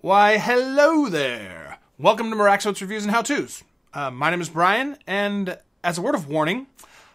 Why, hello there! Welcome to Maraksot's Reviews and How To's. Uh, my name is Brian, and as a word of warning,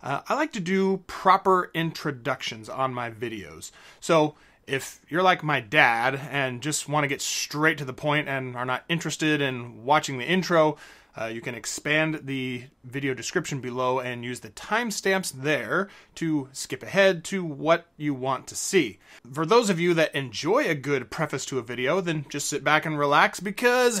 uh, I like to do proper introductions on my videos. So, if you're like my dad and just want to get straight to the point and are not interested in watching the intro, uh, you can expand the video description below and use the timestamps there to skip ahead to what you want to see. For those of you that enjoy a good preface to a video, then just sit back and relax because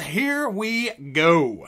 here we go.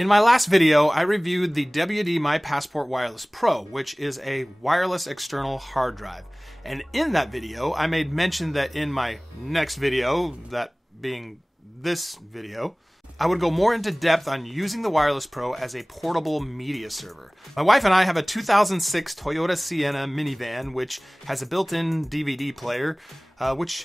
In my last video, I reviewed the WD My Passport Wireless Pro, which is a wireless external hard drive. And in that video, I made mention that in my next video, that being this video, I would go more into depth on using the Wireless Pro as a portable media server. My wife and I have a 2006 Toyota Sienna minivan, which has a built in DVD player, uh, which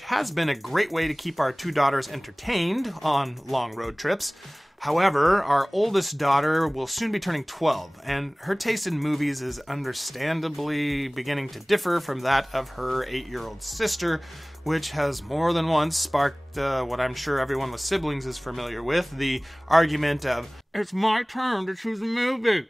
has been a great way to keep our two daughters entertained on long road trips. However, our oldest daughter will soon be turning 12, and her taste in movies is understandably beginning to differ from that of her 8 year old sister, which has more than once sparked uh, what I'm sure everyone with siblings is familiar with the argument of, It's my turn to choose a movie.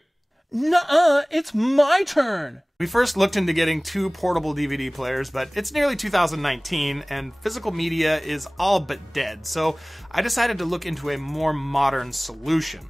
Nuh-uh, it's my turn. We first looked into getting two portable DVD players, but it's nearly 2019 and physical media is all but dead, so I decided to look into a more modern solution.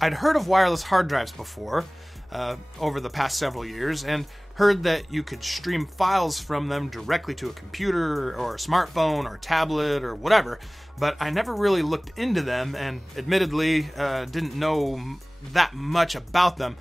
I'd heard of wireless hard drives before, uh, over the past several years, and heard that you could stream files from them directly to a computer or a smartphone or tablet or whatever, but I never really looked into them and admittedly uh, didn't know that much about them.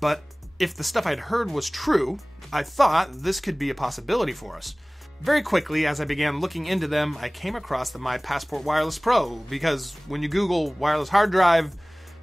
But if the stuff I'd heard was true, I thought this could be a possibility for us. Very quickly, as I began looking into them, I came across the My Passport Wireless Pro because when you Google wireless hard drive,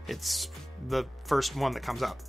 it's the first one that comes up.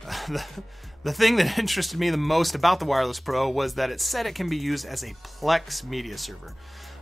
the, the thing that interested me the most about the Wireless Pro was that it said it can be used as a Plex media server.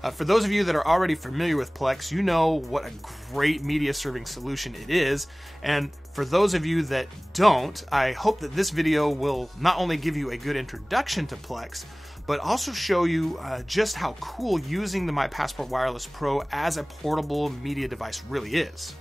Uh, for those of you that are already familiar with Plex, you know what a great media serving solution it is. And for those of you that don't, I hope that this video will not only give you a good introduction to Plex, but also show you uh, just how cool using the My Passport Wireless Pro as a portable media device really is.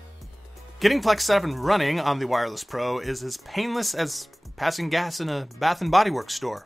Getting Plex set up and running on the Wireless Pro is as painless as passing gas in a Bath and Body Works store.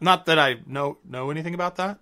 Not that I know know anything about that.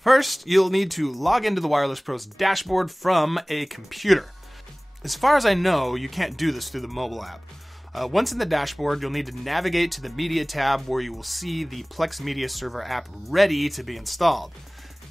First, you'll need to log into the Wireless Pro's dashboard from a computer. As far as I know, you can't do this through the mobile app. Uh, once in the dashboard, you'll need to navigate to the Media tab where you will see the Plex Media Server app ready to be installed.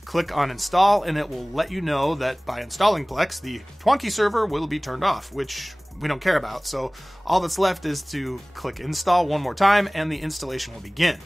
Click on Install, and it will let you know that by installing Plex, the Twonky server will be turned off, which we don't care about. So all that's left is to click Install one more time, and the installation will begin.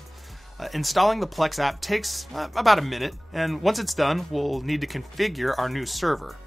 Uh, installing the Plex app takes uh, about a minute, and once it's done, we'll need to configure our new server.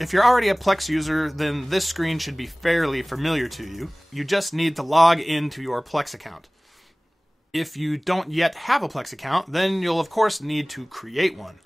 If you're already a Plex user, then this screen should be fairly familiar to you. You just need to log into your Plex account. If you don't yet have a Plex account, then you'll of course need to create one.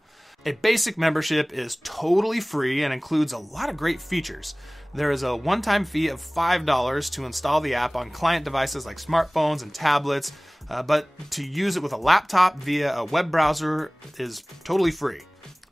A basic membership is totally free and includes a lot of great features. There is a one time fee of $5 to install the app on client devices like smartphones and tablets, uh, but to use it with a laptop via a web browser is totally free.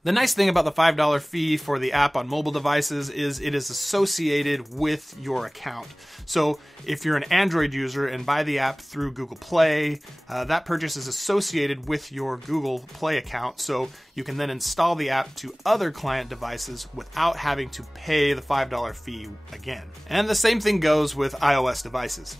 The nice thing about the $5 fee for the app on mobile devices is it is associated with your account. So if you're an Android user and buy the app through Google Play, uh, that purchase is associated with your Google Play account. So you can then install the app to other client devices without having to pay the $5 fee again. And the same thing goes with iOS devices.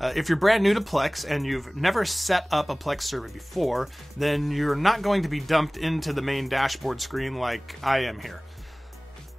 Uh, if you're brand new to Plex and you've never set up a Plex server before, then you're not going to be dumped into the main dashboard screen like I am here.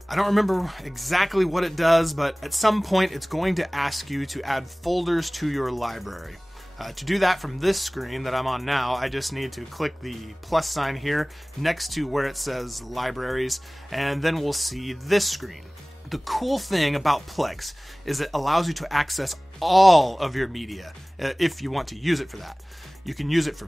I don't remember exactly what it does, but at some point it's going to ask you to add folders to your library. Uh, to do that from this screen that I'm on now, I just need to click the plus sign here next to where it says libraries, and then we'll see this screen. The cool thing about Plex is it allows you to access all of your media uh, if you want to use it for that. You can use it for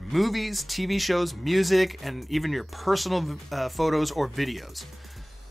movies, TV shows, music, and even your personal uh, photos or videos.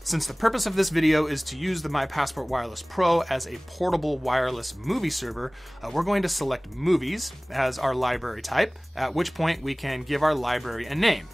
Since the purpose of this video is to use the My Passport Wireless Pro as a portable wireless movie server, uh, we're going to select Movies as our library type, at which point we can give our library a name.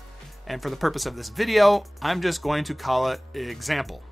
And for the purpose of this video, I'm just going to call it Example,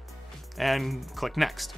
and click Next.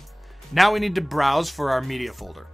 Now we need to browse for our media folder.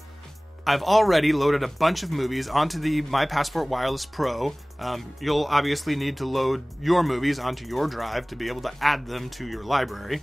I've already loaded a bunch of movies onto the My Passport Wireless Pro. Um, you'll obviously need to load your movies onto your drive to be able to add them to your library.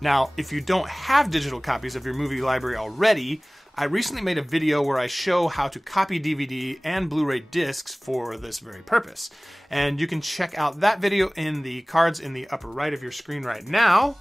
Now, if you don't have digital copies of your movie library already, I recently made a video where I show how to copy DVD and Blu ray discs for this very purpose. And you can check out that video in the cards in the upper right of your screen right now.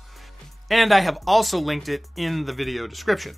And I have also linked it in the video description.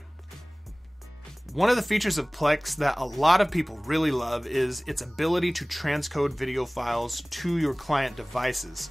One of the features of Plex that a lot of people really love is its ability to transcode video files to your client devices.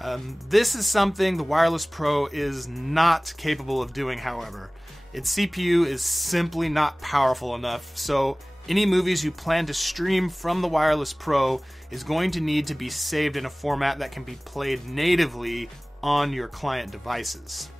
Um, this is something the Wireless Pro is not capable of doing, however. Its CPU is simply not powerful enough, so any movies you plan to stream from the Wireless Pro is going to need to be saved in a format that can be played natively on your client devices.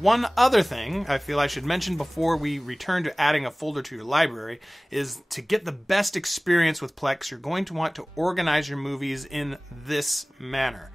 One other thing I feel I should mention before we return to adding a folder to your library is to get the best experience with Plex, you're going to want to organize your movies in this manner.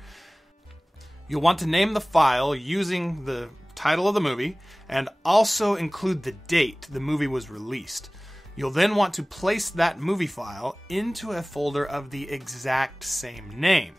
You'll want to name the file using the title of the movie and also include the date the movie was released. You'll then want to place that movie file into a folder of the exact same name.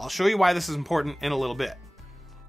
I'll show you why this is important in a little bit.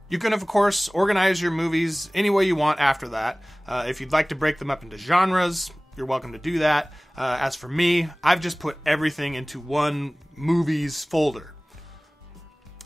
You can, of course, organize your movies any way you want after that. Uh, if you'd like to break them up into genres, you're welcome to do that. Uh, as for me, I've just put everything into one movies folder.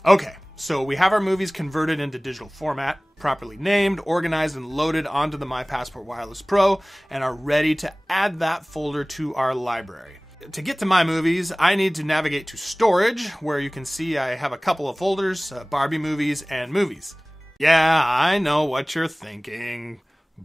Okay, so we have our movies converted into digital format, properly named, organized, and loaded onto the My Passport Wireless Pro, and are ready to add that folder to our library to get to my movies, I need to navigate to storage, where you can see I have a couple of folders uh, Barbie movies and movies. Yeah, I know what you're thinking.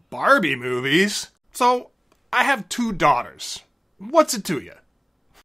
Barbie movies? So, I have two daughters. What's it to you?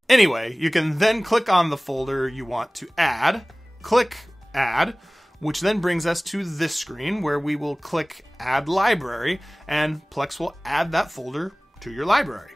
Anyway, you can then click on the folder you want to add, click Add, which then brings us to this screen where we will click Add Library, and Plex will add that folder to your library.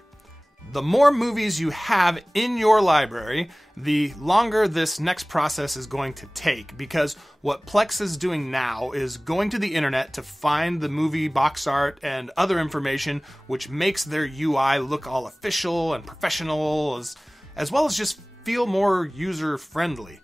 The more movies you have in your library, the longer this next process is going to take because what Plex is doing now is going to the internet to find the movie box art and other information which makes their UI look all official and professional as, as well as just feel more user friendly.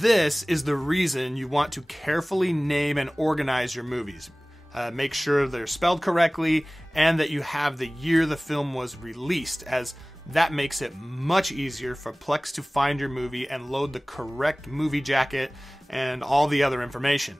This is the reason you want to carefully name and organize your movies uh, make sure they're spelled correctly, and that you have the year the film was released, as that makes it much easier for Plex to find your movie and load the correct movie jacket and all the other information.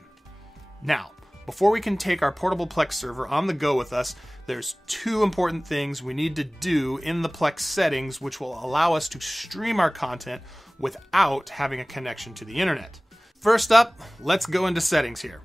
Now, before we can take our portable Plex server on the go with us, there's two important things we need to do in the Plex settings which will allow us to stream our content without having a connection to the internet. First up, let's go into settings here.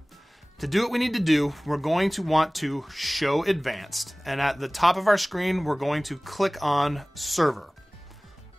To do what we need to do, we're going to want to show advanced. And at the top of our screen, we're going to click on server.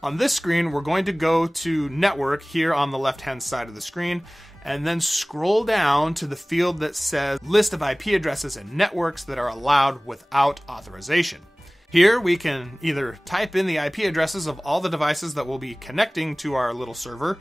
On this screen, we're going to go to network here on the left hand side of the screen and then scroll down to the field that says list of IP addresses and networks that are allowed without authorization. Here we can either type in the IP addresses of all the devices that will be connecting to our little server,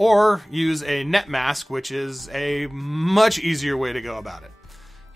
or use a net mask, which is a much easier way to go about it.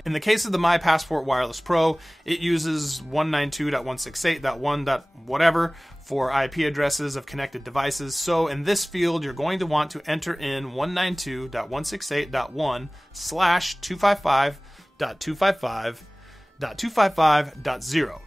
In the case of the My Passport Wireless Pro, it uses 192.168.1. whatever for IP addresses of connected devices. So in this field, you're going to want to enter in 192.168.1 slash 255.255.255.0.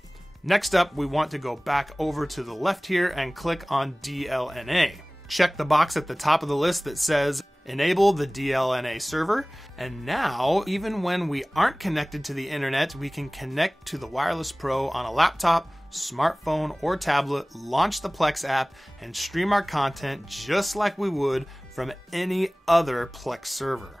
Next up, we want to go back over to the left here and click on DLNA check the box at the top of the list that says enable the DLNA server. And now, even when we aren't connected to the internet, we can connect to the Wireless Pro on a laptop, smartphone, or tablet, launch the Plex app, and stream our content just like we would from any other Plex server.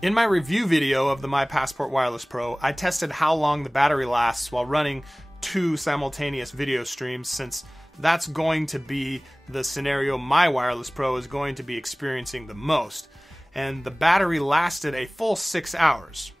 In my review video of the My Passport Wireless Pro, I tested how long the battery lasts while running two simultaneous video streams since that's going to be the scenario my Wireless Pro is going to be experiencing the most. and the battery lasted a full six hours.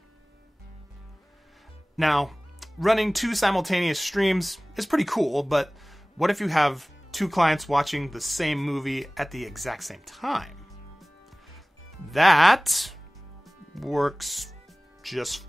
Now, running two simultaneous streams is pretty cool, but what if you have two clients watching the same movie at the exact same time? That works just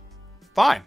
fine.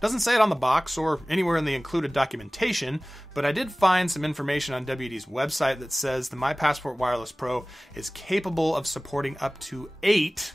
Doesn't say it on the box or anywhere in the included documentation, but I did find some information on WD's website that says the My Passport Wireless Pro is capable of supporting up to eight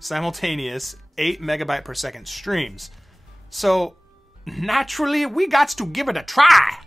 simultaneous 8 megabyte per second streams. So, naturally, we got to give it a try.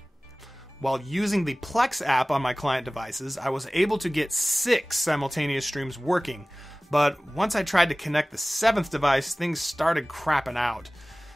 While using the Plex app on my client devices, I was able to get six simultaneous streams working. But once I tried to connect the seventh device, things started crapping out.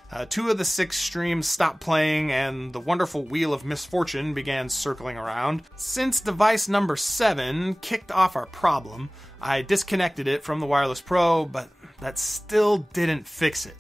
Uh, two of the six streams stopped playing, and the wonderful Wheel of Misfortune began circling around. Since device number seven kicked off our problem, I disconnected it from the Wireless Pro, but that still didn't fix it.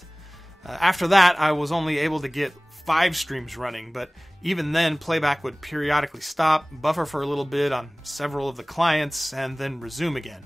Uh, after that, I was only able to get five streams running, but even then, playback would periodically stop, buffer for a little bit on several of the clients, and then resume again.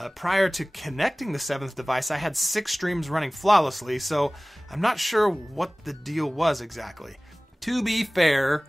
Uh, prior to connecting the seventh device, I had six streams running flawlessly, so I'm not sure what the deal was exactly. To be fair,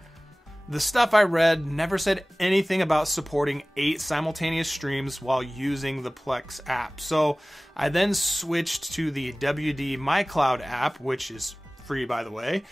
the stuff I read never said anything about supporting eight simultaneous streams while using the Plex app. So I then switched to the WD MyCloud app, which is free by the way.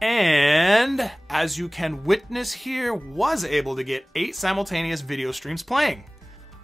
And as you can witness here, was able to get eight simultaneous video streams playing.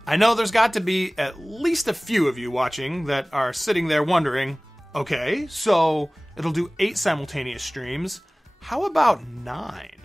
I know there's got to be at least a few of you watching that are sitting there wondering okay, so it'll do eight simultaneous streams. How about nine?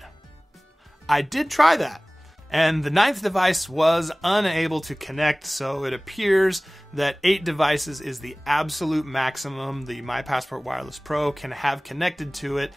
I did try that, and the ninth device was unable to connect, so it appears that eight devices is the absolute maximum the My Passport Wireless Pro can have connected to it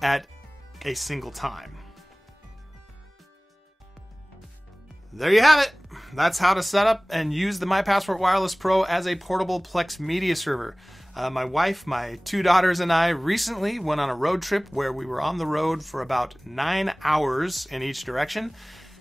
at a single time. There you have it. That's how to set up and use the My Passport Wireless Pro as a portable Plex media server. Uh, my wife, my two daughters, and I recently went on a road trip where we were on the road for about nine hours in each direction.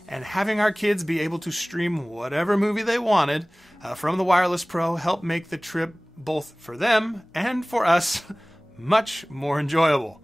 And having our kids be able to stream whatever movie they wanted uh, from the Wireless Pro helped make the trip both for them and for us much more enjoyable.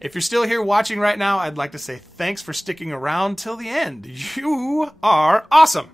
If you're still here watching right now, I'd like to say thanks for sticking around till the end. You are awesome!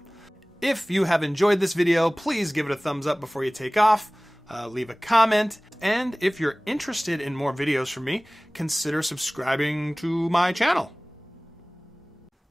If you have enjoyed this video, please give it a thumbs up before you take off, uh, leave a comment, and if you're interested in more videos from me, consider subscribing to my channel.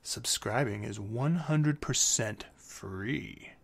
Subscribing is 100% free.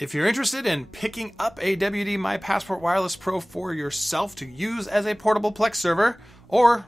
If you're interested in picking up a WD My Passport Wireless Pro for yourself to use as a portable Plex server, or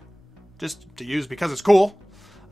just to use because it's cool,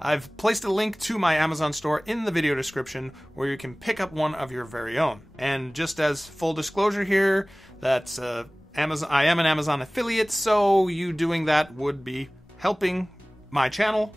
I've placed a link to my Amazon store in the video description where you can pick up one of your very own. And just as full disclosure here, that's uh, Amazon. I am an Amazon affiliate, so you doing that would be helping my channel,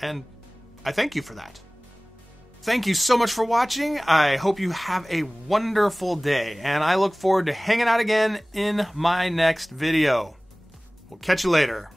and I thank you for that. Thank you so much for watching. I hope you have a wonderful day, and I look forward to hanging out again in my next video. We'll catch you later.